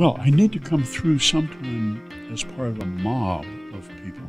Well, I need to come through sometime as part of a mob of people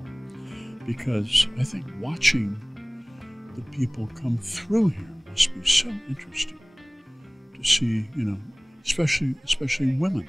because I think watching the people come through here must be so interesting to see, you know, especially especially women.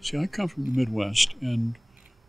See, I come from the Midwest, and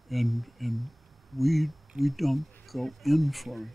and and we we don't go in for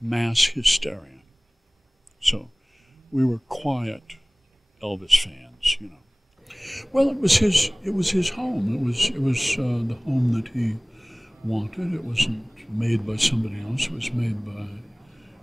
mass hysteria. So we were quiet Elvis fans, you know. Well, it was his. It was his home. It was. It was uh, the home that he wanted. It wasn't made by somebody else. It was made by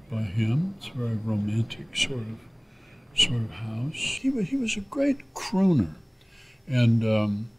by him. It's a very romantic sort of sort of house. He was. He was a great crooner, and um,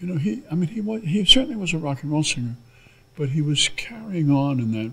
you know he. I mean he was. He certainly was a rock and roll singer, but he was carrying on in that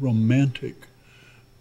romantic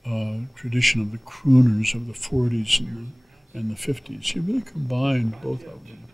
uh, tradition of the crooners of the 40s and and the 50s. He really combined both of them.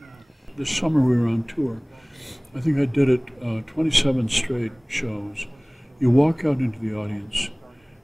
This summer we were on tour. I think I did it uh, 27 straight shows. You walk out into the audience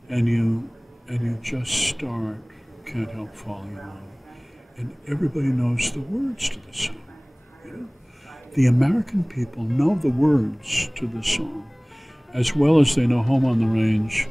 and you and you just start can't help falling in love. And everybody knows the words to the song. You know? The American people know the words to the song as well as they know Home on the Range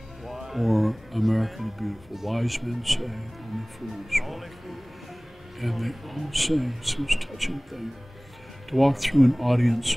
or America the Beautiful. Wise men say, only fools and they all sing. It's the most touching thing to walk through an audience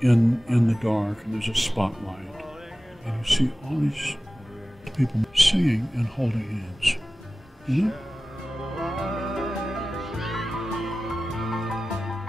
in in the dark, and there's a spotlight, and you see all these people singing and holding hands. You know?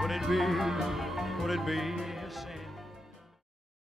Would it be, would it be?